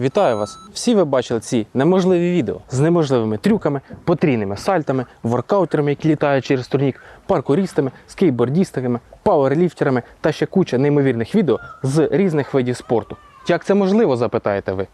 Вітаю вас! Всі ви бачили ці неможливі відео з неможливими трюками, потрійними сальтами, воркаутерами, які літають через турнік, паркурістами, скейтбордістами, пауерліфтерами та ще куча неймовірних відео з різних видів спорту. Як це можливо, запитаєте ви?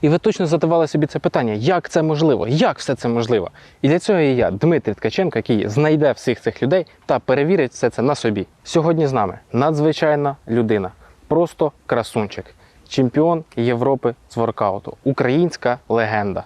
І ви точно задавали собі це питання, як це можливо, як все це можливо? І для цього є я, Дмитрий Ткаченко, який знайде всіх цих людей та перевірить все це на собі. Сьогодні з нами надзвичайна людина, просто красунчик, чемпіон Європи з воркауту, українська легенда.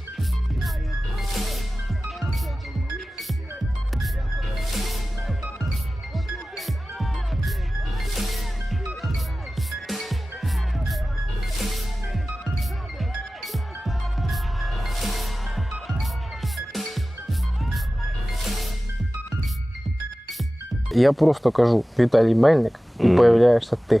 Я просто кажу Віталій Мельник, і Мгм. появляєшся ти.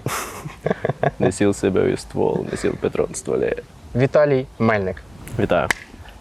Носил себе у ствол, носил патрон в стволе. Віталій Мельник. Вітаю.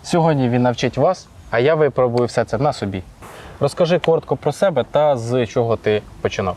Сьогодні він навчить вас, а я випробую все це на собі. Розкажи коротко про себе та з чого ти починав.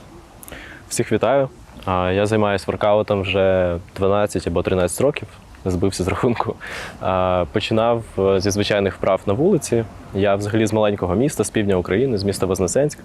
Всіх вітаю. Я займаюся воркаутом вже 12 або 13 років. Збився з рахунку. Починав е, зі звичайних вправ на вулиці. Я взагалі з маленького міста, з півдня України, з міста Вознесенськ.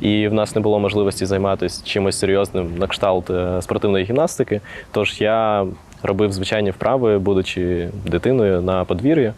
І в нас не було можливості займатися чимось серйозним на кшталт е, спортивної гімнастики. Тож я робив звичайні вправи, будучи дитиною на подвір'ї.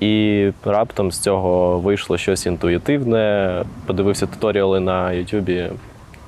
І раптом з цього вийшло щось інтуїтивне. Подивився туторіали на Ютубі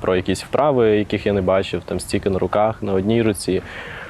про якісь вправи, яких я не бачив, там стільки на руках, на одній руці.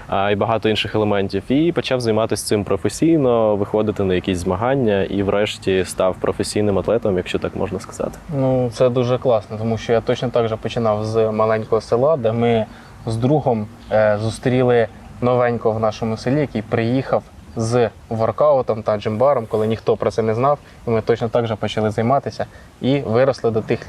А, і багато інших елементів. І почав займатися цим професійно, виходити на якісь змагання, і врешті став професійним атлетом, якщо так можна сказати. Ну, це дуже класно, тому що я точно так же починав з маленького села, де ми з другом е, зустріли новенького в нашому селі, який приїхав з воркаутом та джимбаром, коли ніхто про це не знав. І ми точно так же почали займатися і виросли до тих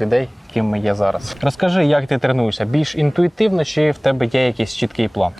людей, ким ми є зараз. Розкажи, як ти тренуєшся? Більш інтуїтивно, чи в тебе є якийсь чіткий план?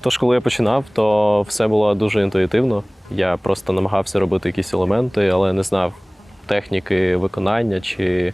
Тож, коли я починав, то все було дуже інтуїтивно. Я просто намагався робити якісь елементи, але не знав техніки виконання чи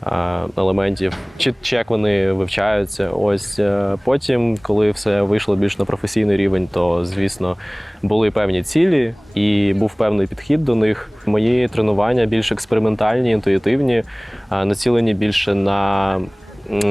а, елементів, чи, чи як вони вивчаються. Ось е, потім, коли все вийшло більш на професійний рівень, то звісно були певні цілі і був певний підхід до них. Мої тренування більш експериментальні, інтуїтивні, націлені більше на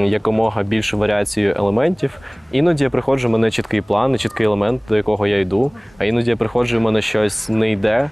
якомога більшу варіацію елементів. Іноді я приходжу, в мене чіткий план, чіткий елемент, до якого я йду. А іноді я приходжу, в мене щось не йде,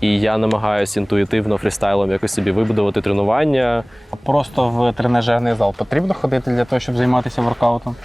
і я намагаюся інтуїтивно фрістайлом якось собі вибудувати тренування. Просто в тренажерний зал потрібно ходити для того, щоб займатися воркаутом?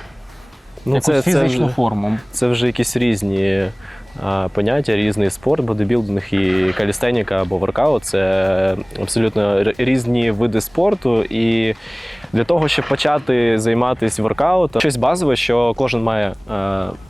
Якусь фізичну вже, форму. це вже якісь різні поняття, різний спорт, бодибілдинг і калістеніка або воркаут це абсолютно різні види спорту. І для того, щоб почати займатися воркаутом, щось базове, що кожен має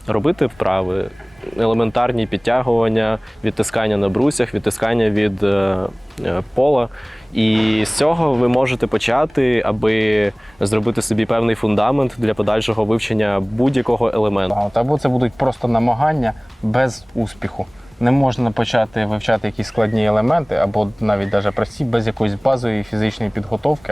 робити вправи. Елементарні підтягування, відтискання на брусях, відтискання від е, е, пола. І з цього ви можете почати, аби зробити собі певний фундамент для подальшого вивчення будь-якого елементу. Або це будуть просто намагання без успіху. Не можна почати вивчати якісь складні елементи, або навіть даже прості, без якоїсь базової фізичної підготовки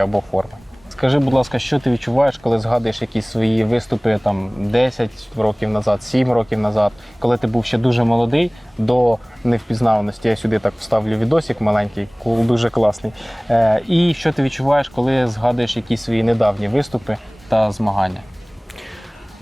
або форми. Скажи, будь ласка, що ти відчуваєш, коли згадуєш якісь свої виступи там 10 років назад, 7 років назад, коли ти був ще дуже молодий до невпізнаваності. Я сюди так вставлю відосик маленький, дуже класний. Е, і що ти відчуваєш, коли згадуєш якісь свої недавні виступи та змагання?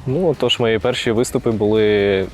Ну, тож мої перші виступи були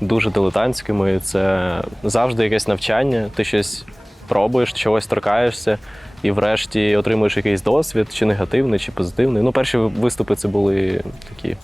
дуже дилетантськими. Це завжди якесь навчання, ти щось пробуєш, чогось торкаєшся, і врешті отримуєш якийсь досвід, чи негативний, чи позитивний. Ну, перші виступи це були такі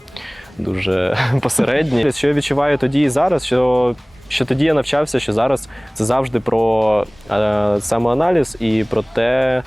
дуже посередні. Що я відчуваю тоді і зараз, що. Що тоді я навчався, що зараз це завжди про е, самоаналіз і про те,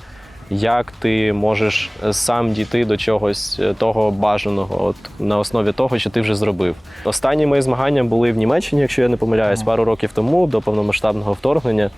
як ти можеш сам дійти до чогось е, того бажаного, от на основі того, що ти вже зробив. Останні мої змагання були в Німеччині, якщо я не помиляюсь, пару років тому до повномасштабного вторгнення.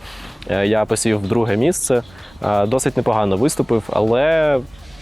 Е, Я посів в друге місце, Е, досить непогано виступив, але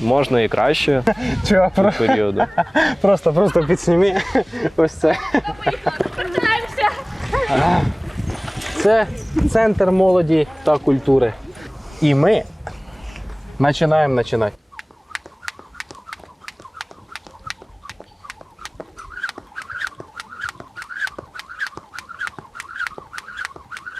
можна і краще Чого, про- періоду. Просто, просто підсніми ось це. Це центр молоді та культури. І ми починаємо починати.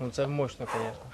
Ну це мощно, звісно.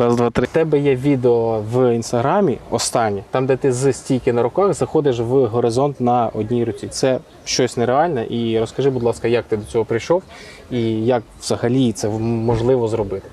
Раз, два, три. У тебе є відео в інстаграмі останнє, там, де ти з стійки на руках заходиш в горизонт на одній руці. Це щось нереальне. І розкажи, будь ласка, як ти до цього прийшов і як взагалі це можливо зробити.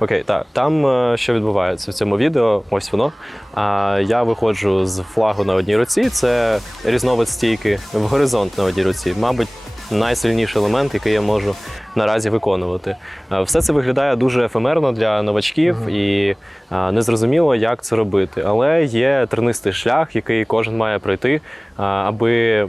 Окей, так. Там е, що відбувається в цьому відео, ось воно. А я виходжу з флагу на одній руці. Це різновид стійки в горизонт на одній руці. Мабуть, найсильніший елемент, який я можу наразі виконувати. Е, Все це виглядає дуже ефемерно для новачків і е, незрозуміло, як це робити. Але є тернистий шлях, який кожен має пройти, е, аби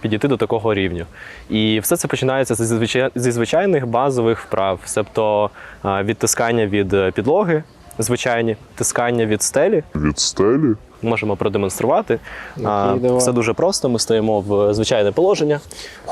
підійти до такого рівню. І все це починається зі звичай- зі звичайних базових вправ, тобто е, відтискання від підлоги, звичайні, тискання від стелі. від стелі. Можемо продемонструвати. А, Все дуже просто. Ми стоїмо в звичайне положення.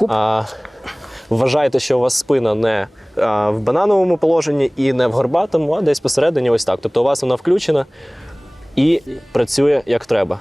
А, вважайте, що у вас спина не а, в банановому положенні і не в горбатому, а десь посередині, ось так. Тобто у вас вона включена і працює як треба.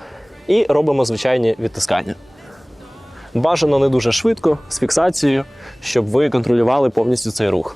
І робимо звичайні відтискання. Бажано не дуже швидко, з фіксацією, щоб ви контролювали повністю цей рух.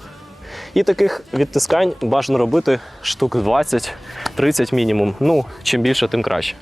І таких відтискань бажано робити штук 20-30 мінімум. Ну, чим більше, тим краще.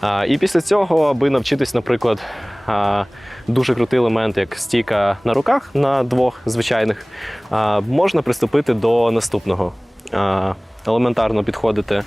А, і після цього, аби навчитись, наприклад, а, дуже крутий елемент, як стійка на руках на двох звичайних, а, можна приступити до наступного. А, елементарно підходите.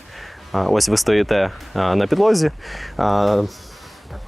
а, Ось ви стоїте а, на підлозі.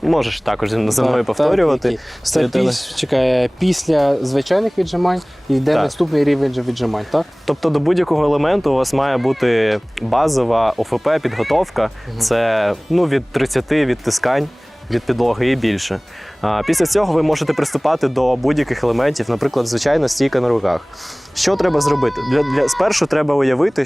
Можеш також за мною повторювати. Це піс, чекає, після звичайних віджимань і йде Так. наступний рівень віджимань, так? Тобто до будь-якого елементу у вас має бути базова ОФП підготовка. Це ну, від 30 відтискань від підлоги і більше. А, після цього ви можете приступати до будь-яких елементів, наприклад, звичайна стійка на руках. Що треба зробити? Для, для, спершу треба уявити,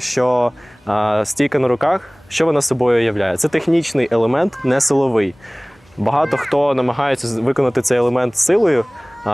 що а, стійка на руках, що вона собою уявляє? Це технічний елемент, не силовий. Багато хто намагається виконати цей елемент силою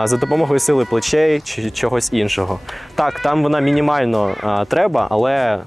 за допомогою сили плечей чи чогось іншого. Так, там вона мінімально треба, але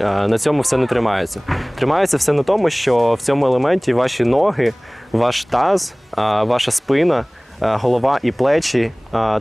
на цьому все не тримається. Тримається все на тому, що в цьому елементі ваші ноги, ваш таз, ваша спина, голова і плечі,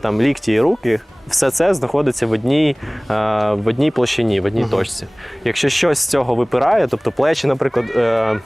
там лікті і руки. Все це знаходиться в одній, в одній площині, в одній точці. Якщо щось з цього випирає, тобто плечі, наприклад, е,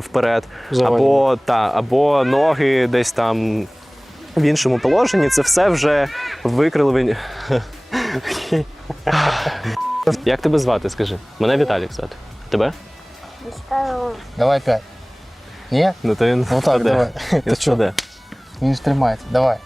вперед, Завалені. або, та, або ноги десь там в іншому положенні, це все вже викривлення. Як тебе звати, скажи? Мене Віталік звати. Тебе? Давай п'ять. Ні? Ну то він Ну так, давай. Він впаде. Він ж тримається. Давай.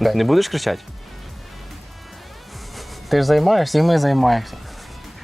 Дай. Не будеш кричати? Ти ж займаєшся і ми займаємося.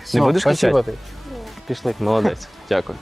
Все, будеш кричати? Пішли. Молодець. Дякую.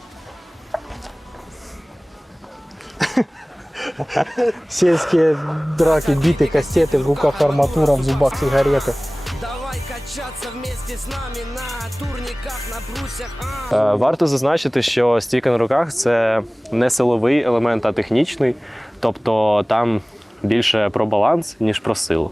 Сельские драки, биты, кастеты, в руках арматура, в зубах сигареты. Давай качаться вместе с нами на турниках, на брусьях. а. Е, Варто зазначити, що стійка на руках це не силовий елемент, а технічний. Тобто там більше про баланс, ніж про силу,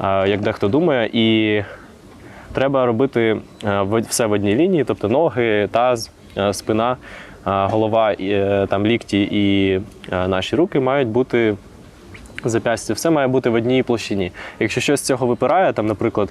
е, як дехто думає. І треба робити е, в- все в одній лінії, тобто ноги, таз, е, спина, е, голова, е, там лікті і е, наші руки мають бути запястя, все має бути в одній площині. Якщо щось з цього випирає, там, наприклад,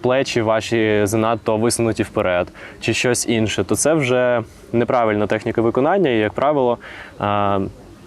плечі ваші занадто висунуті вперед, чи щось інше, то це вже неправильна техніка виконання, і, як правило,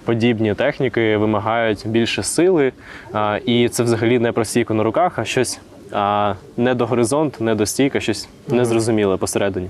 подібні техніки вимагають більше сили, і це взагалі не про стійку на руках, а щось не до горизонт, не до стійка, щось незрозуміле посередині.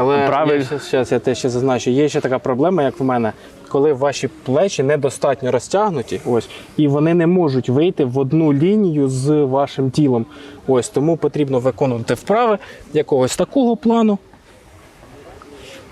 Але Правиль- я ще, щас я те ще зазначу, є ще така проблема, як в мене, коли ваші плечі недостатньо розтягнуті, ось, і вони не можуть вийти в одну лінію з вашим тілом. Ось тому потрібно виконувати вправи якогось такого плану.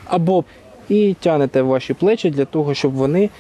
Або і тягнете ваші плечі для того, щоб вони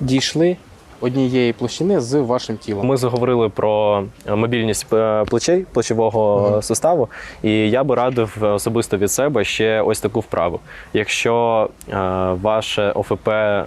дійшли однієї площини з вашим тілом. Ми заговорили про е, мобільність е, плечей, плечового суставу, і я би радив особисто від себе ще ось таку вправу. Якщо е, ваше ОФП е,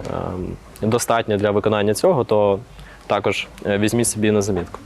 достатньо для виконання цього, то також е, візьміть собі на замітку.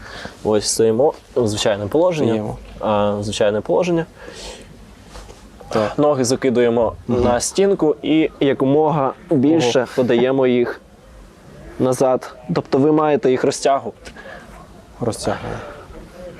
Ось стоїмо в звичайне положення. Е, в звичайне положення. Ноги закидуємо на стінку і якомога більше подаємо їх назад. Тобто ви маєте їх розтягувати. Розтягуємо.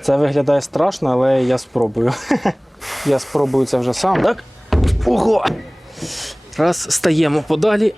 Це виглядає страшно, але я спробую. я спробую це вже сам. Так? Ого! Раз, стаємо подалі.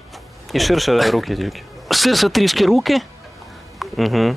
І ширше руки тільки. Ширше трішки руки. Угу.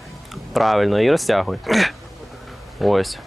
Правильно, і розтягуй. Ось.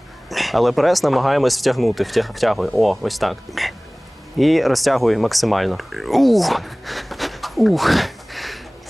Але прес намагаємось втягнути. Втяг, втягуй. О, ось так. І розтягуй максимально. Ух. Ух.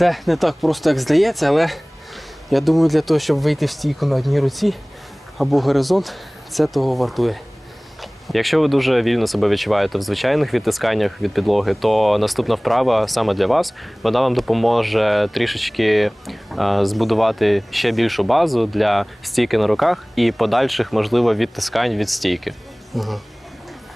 Це не так просто, як здається, але я думаю, для того, щоб вийти в стійку на одній руці або горизонт, це того вартує. Якщо ви дуже вільно себе відчуваєте в звичайних відтисканнях від підлоги, то наступна вправа саме для вас. Вона вам допоможе трішечки е, збудувати ще більшу базу для стійки на руках і подальших, можливо, відтискань від стійки.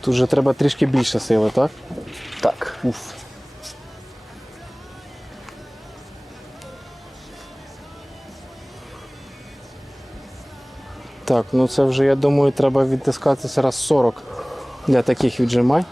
Тут же треба трішки більше сили, так? Так. Уф. Так, ну це вже, я думаю, треба відтискатися раз 40 для таких віджимань.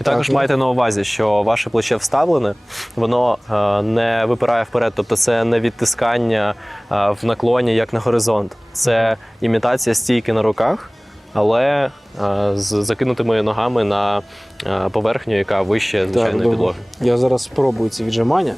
І також Так, ну. майте на увазі, що ваше плече вставлене, воно е, не випирає вперед, тобто це не відтискання е, в наклоні як на горизонт. Це імітація стійки на руках, але е, з закинутими ногами на е, поверхню, яка вище звичайної підлоги. Я зараз спробую ці віджимання.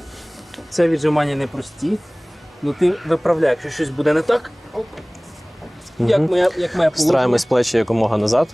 Це віджимання непрості. Ну ти виправляй, якщо щось буде не так. оп. Як моя, як моя Стараємось плечі якомога назад.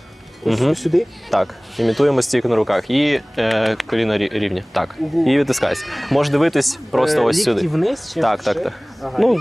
ось сюди. Так, імітуємо стійку на руках і е, коліна рівні. Так. Угу. І відтискайся. Можеш дивитись просто Е, ось сюди. вниз чи Так, ще? так, так. Ага. Ну,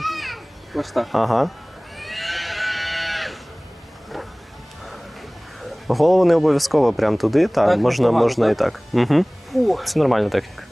ось так. Ага. Голову не обов'язково прямо туди, та Так, можна, непогано, можна і так. Угу. О, Це нормальна техніка.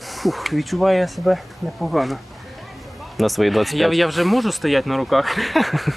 фух, відчуваю я себе непогано. На свої 25. Я, я вже можу стояти на руках.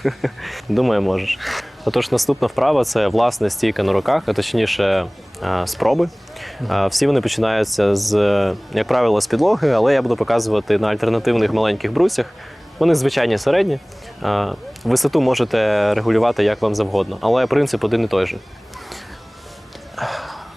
Думаю, можеш. Отож, наступна вправа це власне стійка на руках, а точніше спроби. Всі вони починаються з, як правило, з підлоги, але я буду показувати на альтернативних маленьких брусях. Вони звичайні середні. Висоту можете регулювати як вам завгодно, але принцип один і той же.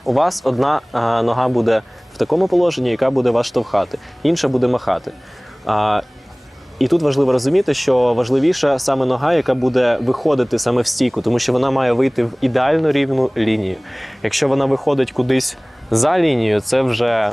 У вас одна нога буде в такому положенні, яка буде вас штовхати, інша буде махати. І тут важливо розуміти, що важливіша саме нога, яка буде виходити саме в стійку, тому що вона має вийти в ідеально рівну лінію. Якщо вона виходить кудись за лінією, це вже е,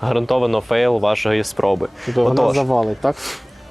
гарантовано фейл вашої спроби. Тобто вона завалить, так?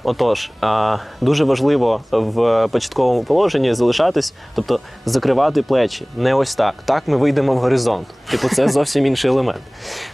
Отож, а, дуже важливо в початковому положенні залишатись, тобто закривати плечі. Не ось так. Так ми вийдемо в горизонт. Типу, це зовсім інший елемент.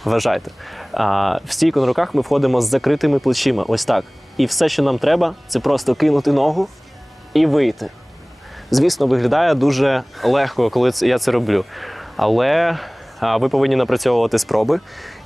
Вважайте. А, в стійку на руках ми входимо з закритими плечима. Ось так. І все, що нам треба, це просто кинути ногу і вийти. Звісно, виглядає дуже легко, коли я це роблю. Але ви повинні напрацьовувати спроби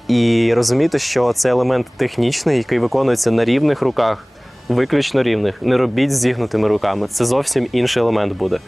і розуміти, що це елемент технічний, який виконується на рівних руках, виключно рівних. Не робіть з зігнутими руками. Це зовсім інший елемент буде.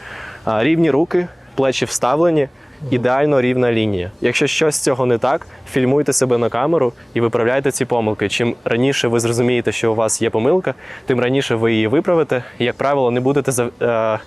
Рівні руки, плечі вставлені, ідеально рівна лінія. Якщо щось з цього не так, фільмуйте себе на камеру і виправляйте ці помилки. Чим раніше ви зрозумієте, що у вас є помилка, тим раніше ви її виправите. І, як правило, не будете е,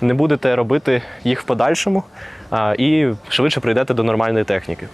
не будете робити їх в подальшому і швидше прийдете до нормальної техніки.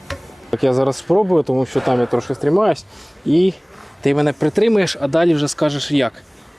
Так я зараз спробую, тому що там я трошки стрімаюсь. І ти мене притримаєш, а далі вже скажеш як.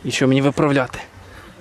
І що мені виправляти.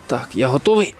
Так, я готовий.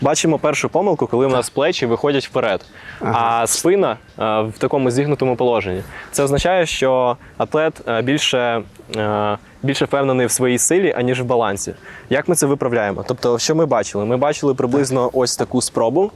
Бачимо першу помилку, коли в нас плечі виходять вперед, а спина е, в такому зігнутому положенні. Це означає, що атлет е, більше, е, більше впевнений в своїй силі, аніж в балансі. Як ми це виправляємо? Тобто, що ми бачили? Ми бачили приблизно ось таку спробу.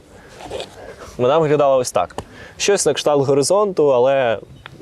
Вона виглядала ось так. Щось на кшталт горизонту, але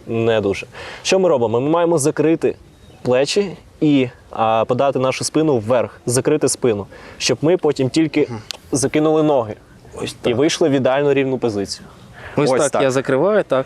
не дуже. Що ми робимо? Ми маємо закрити плечі і а, подати нашу спину вверх, закрити спину, щоб ми потім тільки закинули ноги Ось і вийшли в ідеально рівну позицію. Ось, Ось так, так. я закриваю, так.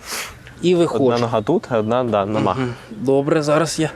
І виходжу. Одна нога тут, одна да, на мах. Мгм. Добре, зараз я.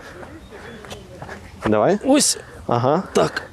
Давай. Ось Ага. так.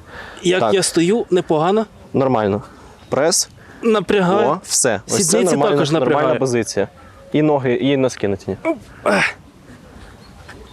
Як Так. я стою, непогано. Нормально. Прес. Напрягаю. О, все. Ось це Сідниці нормальна, також нормальна напрягаю. позиція. І ноги, і носки натяні.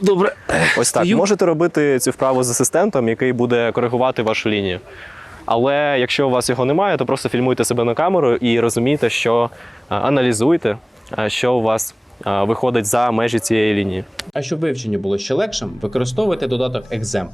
Добре. Ось так. Стою. Можете робити цю вправу з асистентом, який буде коригувати вашу лінію. Але якщо у вас його немає, то просто фільмуйте себе на камеру і розумійте, що аналізуйте, що у вас виходить за межі цієї лінії. А щоб вивчення було ще легшим, використовуйте додаток Exempl,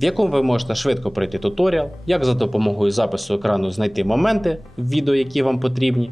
в якому ви можете швидко пройти туторіал, як за допомогою запису екрану знайти моменти в відео, які вам потрібні,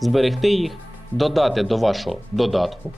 зберегти їх, додати до вашого додатку.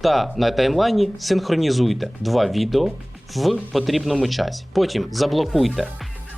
Та на таймлайні синхронізуйте два відео в потрібному часі. Потім заблокуйте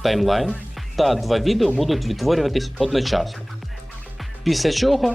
таймлайн, та два відео будуть відтворюватись одночасно. Після чого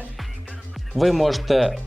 ви можете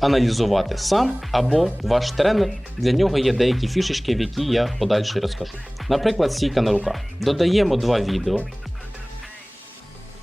аналізувати сам або ваш тренер. Для нього є деякі фішечки, в які я подальше розкажу. Наприклад, стійка на руках. Додаємо два відео.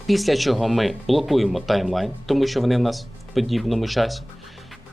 Після чого ми блокуємо таймлайн, тому що вони в нас в подібному часі.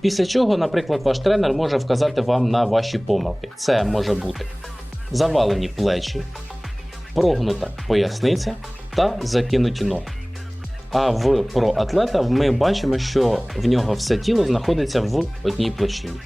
Після чого, наприклад, ваш тренер може вказати вам на ваші помилки. Це може бути завалені плечі, прогнута поясниця та закинуті ноги. А в про атлета ми бачимо, що в нього все тіло знаходиться в одній площині.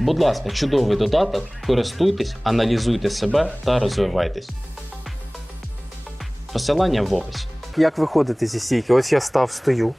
Будь ласка, чудовий додаток, користуйтесь, аналізуйте себе та розвивайтесь. Посилання в описі. Як виходити зі стійки? Ось я став, стою.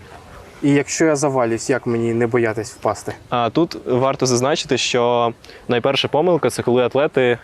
І якщо я завалюсь, як мені не боятись впасти? А тут варто зазначити, що найперша помилка це коли атлети,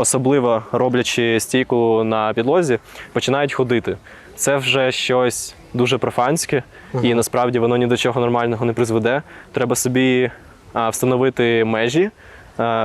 особливо роблячи стійку на підлозі, починають ходити. Це вже щось дуже профанське, і насправді воно ні до чого нормального не призведе. Треба собі а, встановити межі.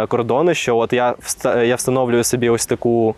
Кордони, що от я я встановлюю собі ось таку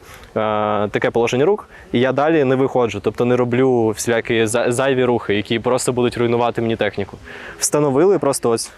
таке положення рук, і я далі не виходжу, тобто не роблю всілякі зайві рухи, які просто будуть руйнувати мені техніку. Встановили просто ось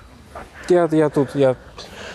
Я, я тут, я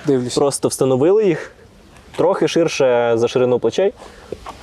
дивлюсь. Просто встановили їх трохи ширше за ширину плечей,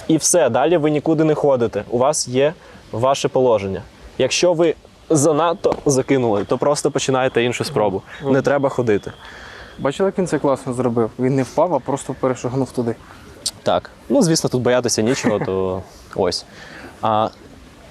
і все. Далі ви нікуди не ходите. У вас є ваше положення. Якщо ви занадто закинули, то просто починаєте іншу спробу. Не треба ходити. Бачили, як він це класно зробив? Він не впав, а просто перешагнув туди. Так. Ну, звісно, тут боятися нічого, то ось. А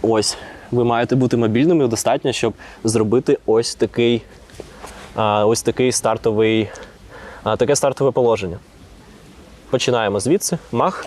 ось ви маєте бути мобільними достатньо, щоб зробити ось такий, а, ось такий стартовий, а, таке стартове положення. Починаємо звідси, мах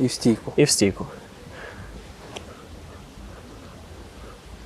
І в стійку. і в стійку.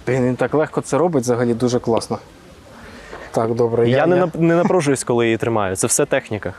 Блін, він так легко це робить, взагалі дуже класно. Так, добре. Я, не, нап- не напружуюсь, коли її тримаю. Це все техніка.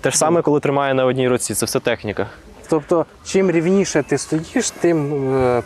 Те ж саме, коли тримаю на одній руці, це все техніка. Тобто, чим рівніше ти стоїш, тим е,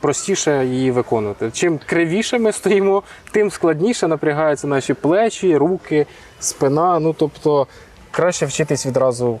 простіше її виконувати. Чим кривіше ми стоїмо, тим складніше напрягаються наші плечі, руки, спина. Ну тобто краще вчитись відразу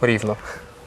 рівно.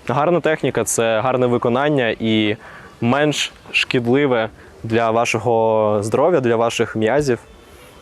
Гарна техніка це гарне виконання і менш шкідливе для вашого здоров'я, для ваших м'язів,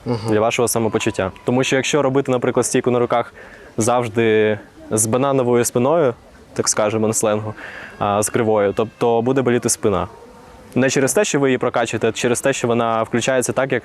для вашого самопочуття. Тому що якщо робити, наприклад, стійку на руках завжди з банановою спиною, так скажемо на сленгу, а, з кривою, тобто буде боліти спина. Не через те, що ви її прокачуєте, а через те, що вона включається так, як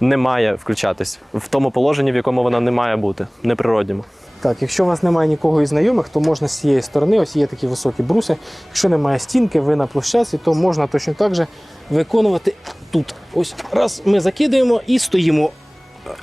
не має включатись, в тому положенні, в якому вона не має бути, неприродньому. Так, якщо у вас немає нікого із знайомих, то можна з цієї сторони, ось є такі високі бруси. Якщо немає стінки, ви на площадці, то можна точно так же виконувати тут. Ось раз ми закидаємо і стоїмо.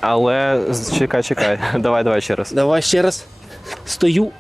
Але чекай, чекай, давай, давай ще раз. Давай ще раз. Стою,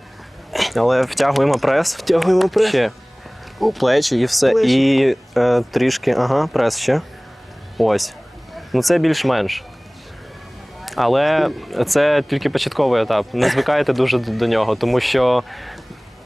Але втягуємо прес. втягуємо прес. Ще. Плечі і все. Плечі. І е, трішки, ага, прес ще. Ось. Ну це більш-менш. Але це тільки початковий етап. Не звикайте дуже до нього, тому що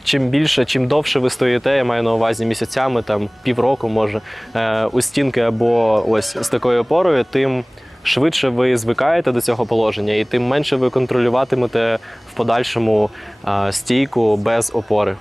чим більше, чим довше ви стоїте, я маю на увазі місяцями, там півроку, може, е, у стінки або ось з такою опорою, тим швидше ви звикаєте до цього положення, і тим менше ви контролюватимете в подальшому е, стійку без опори.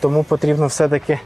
Тому потрібно все-таки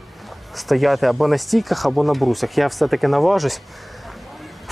стояти або на стійках, або на брусах. Я все-таки наважусь.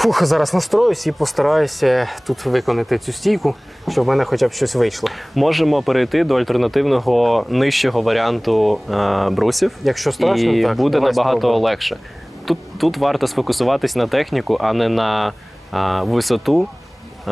Фух, зараз настроюсь і постараюся тут виконати цю стійку, щоб в мене хоча б щось вийшло. Можемо перейти до альтернативного нижчого варіанту е, брусів, Якщо страшно, і так, буде набагато спробуємо. легше. Тут, тут варто сфокусуватись на техніку, а не на е, висоту е,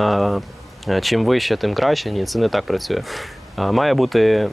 е, чим вище, тим краще. Ні, це не так працює. Е, Має бути е,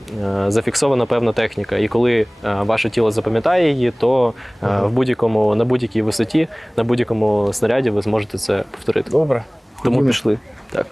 зафіксована певна техніка, і коли е, ваше тіло запам'ятає її, то в будь-якому на будь-якій висоті, на будь-якому снаряді ви зможете це повторити. Добре. Тому пішли. Так.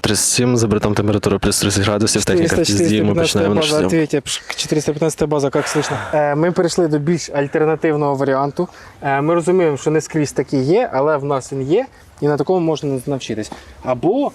37 за братом температура плюс 30 градусів, техніка в пізді, ми починаємо наш зйом. 415 база, як слышно? Ми перейшли до більш альтернативного варіанту. Ми розуміємо, що не скрізь такий є, але в нас він є, і на такому можна навчитись. Або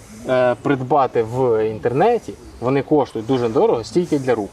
придбати в інтернеті, вони коштують дуже дорого, стільки для рук.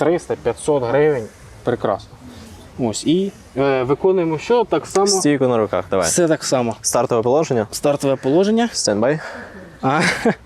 300-500 гривень. Прекрасно. Ось, і е, виконуємо що? Так само. Стійку на руках, давай. Все так само. Стартове положення. Стартове положення. Стендбай. А,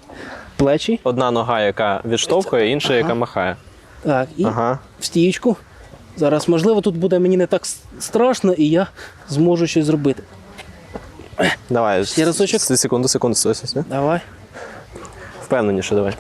плечі. Одна нога, яка відштовхує, інша, яка махає. Так, і Ага. в стієчку. Зараз, можливо, тут буде мені не так страшно, і я зможу щось зробити. Давай. Ще разочок. Секунду, секунду, стой. Давай. Впевненіше, давай.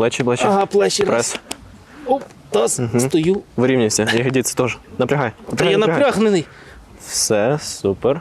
Плечі, плечі. Ага, плечі. раз. Прес. Оп, таз, стою. Вирівнюйся. Ягодиці теж. Напрягай. Та я напрягнений. Все, супер.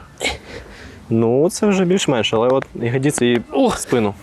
Ну, це вже більш-менш, але от ягодиці і О! спину.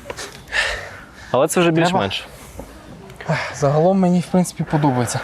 Але це вже більш-менш. Загалом мені, в принципі, подобається.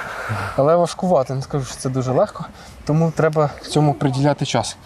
Але важкувато, не скажу, що це дуже легко, тому треба цьому приділяти час.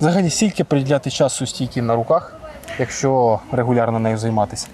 Взагалі, скільки приділяти часу стійки на руках, якщо регулярно нею займатися.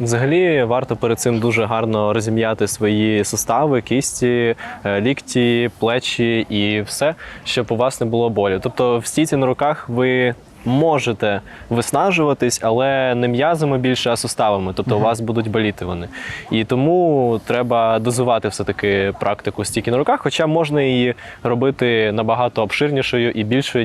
Взагалі варто перед цим дуже гарно розім'яти свої сустави, кісті, е, лікті, плечі і все, щоб у вас не було болю. Тобто в стійці на руках ви можете виснажуватись, але не м'язами більше, а суставами. Тобто у вас будуть боліти вони. І тому треба дозувати все-таки практику стійки на руках, хоча можна її робити набагато обширнішою і більшою,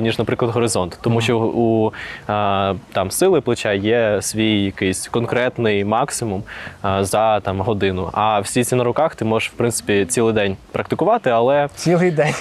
ніж, наприклад, горизонт. Тому що у а, там сили плеча є свій якийсь конкретний максимум а, за там годину. А в стійці на руках ти можеш, в принципі, цілий день практикувати, але Цілий день.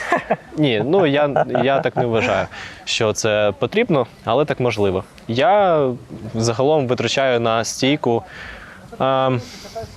ні, ну я, я так не вважаю, що це потрібно, але так можливо. Я загалом витрачаю на стійку а,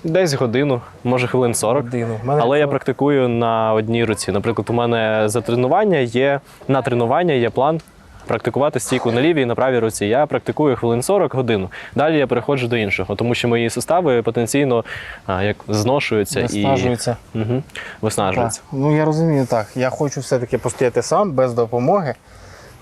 десь годину, може хвилин 40. Годину. Мене Але я практикую на одній руці. Наприклад, у мене за тренування є на тренування є план. Практикувати стійку на лівій і на правій руці. Я практикую хвилин 40 годину. Далі я переходжу до іншого, тому що мої сустави потенційно а, як зношуються Виснажується. і угу, виснажуються. Так. Ну я розумію так. Я хочу все-таки постояти сам без допомоги.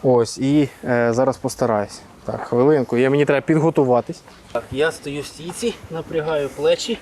Ось, і е, зараз постараюсь. Так, хвилинку. Я, мені треба підготуватись. Так, я стою в стійці, напрягаю плечі,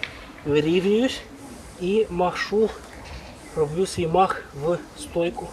вирівнююсь і машу, роблю свій мах в стойку.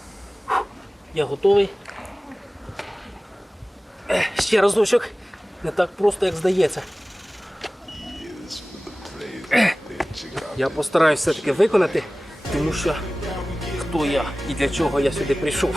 Я готовий. Е, Ще разочок. Не так просто, як здається. Е, Я постараюсь все-таки виконати, тому що хто я і для чого я сюди прийшов.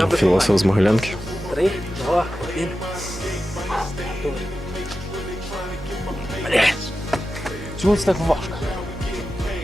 Виконання. з Могилянки. Три, два, один. Чому це так важко?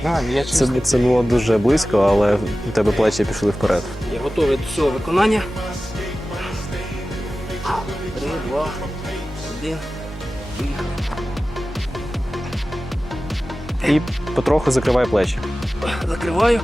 А, я, Це, це було дуже близько, але у тебе плечі пішли вперед. я готовий до цього виконання. Три, два, один. І потроху закривай плечі. Закриваю.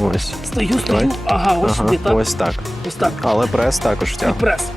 Ось. Стою, стою. Ага, ось Ага, сюди, так. ось так. Ось так. Але прес також І втягнув. прес.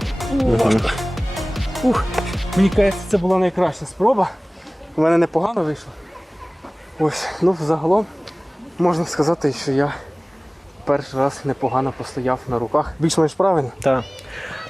У, важко. Ух. Мені кажеться, це була найкраща спроба. У мене непогано вийшло. Ось, ну загалом можна сказати, що я перший раз непогано постояв на руках. Більш-менш правильно. Так.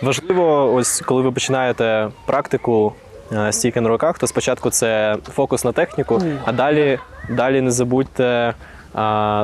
Важливо, ось коли ви починаєте практику е, стійки на руках, то спочатку це фокус на техніку, а далі, далі не забудьте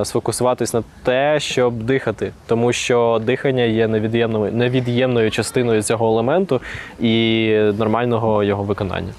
сфокусуватись на те, щоб дихати, тому що дихання є невід'ємною, невід'ємною частиною цього елементу і нормального його виконання.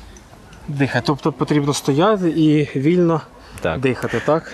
Дихати. Тобто потрібно стояти і вільно Так. дихати, так?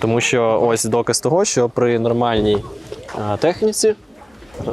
Тому що ось доказ того, що при нормальній а, техніці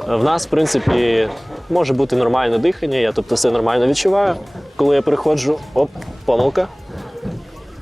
в нас, в принципі, може бути нормальне дихання. Я тобто все нормально відчуваю. Коли я переходжу, оп, помилка.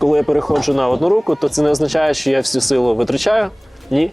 Коли я переходжу на одну руку, то це не означає, що я всю силу витрачаю. Ні.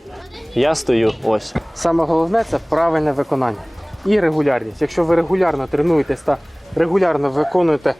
Я стою ось. Саме головне це правильне виконання і регулярність. Якщо ви регулярно тренуєтесь та регулярно виконуєте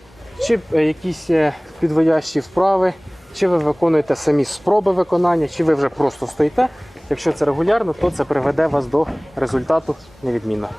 чи е, якісь е, підводящі вправи, чи ви виконуєте самі спроби виконання, чи ви вже просто стоїте. Якщо це регулярно, то це приведе вас до результату невідмінно.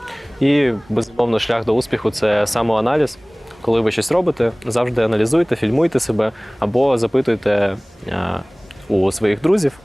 І безумовно шлях до успіху це самоаналіз. Коли ви щось робите, завжди аналізуйте, фільмуйте себе або запитуйте е, у своїх друзів,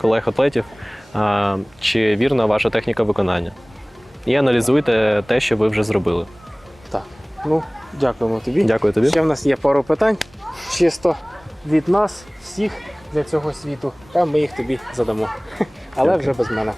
колег-атлетів, е, чи вірна ваша техніка виконання. І аналізуйте те, що ви вже зробили. Так. Ну, дякуємо тобі. Дякую тобі. Ще в нас є пару питань. Чисто від нас, всіх для цього світу. Та ми їх тобі задамо. Але вже без мене.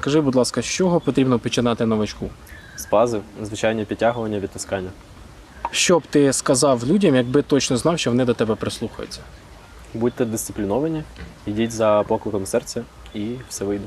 Скажи, будь ласка, з чого потрібно починати новачку? З пази, звичайні підтягування, відтискання. Що б ти сказав людям, якби точно знав, що вони до тебе прислухаються? Будьте дисципліновані, йдіть за покликом серця і все вийде.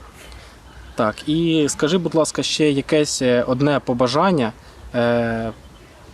Так, і скажи, будь ласка, ще якесь е, одне побажання е,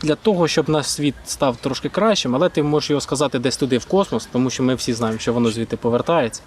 для того, щоб наш світ став трошки кращим, але ти можеш його сказати десь туди, в космос, тому що ми всі знаємо, що воно звідти повертається.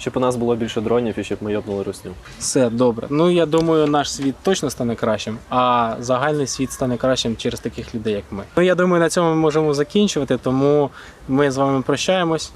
Щоб у нас було більше дронів і щоб ми йобнули русню. Все добре. Ну я думаю, наш світ точно стане кращим, а загальний світ стане кращим через таких людей, як ми. Ну я думаю, на цьому ми можемо закінчувати, тому ми з вами прощаємось.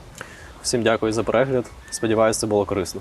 Всім дякую за перегляд. Сподіваюся, це було корисно.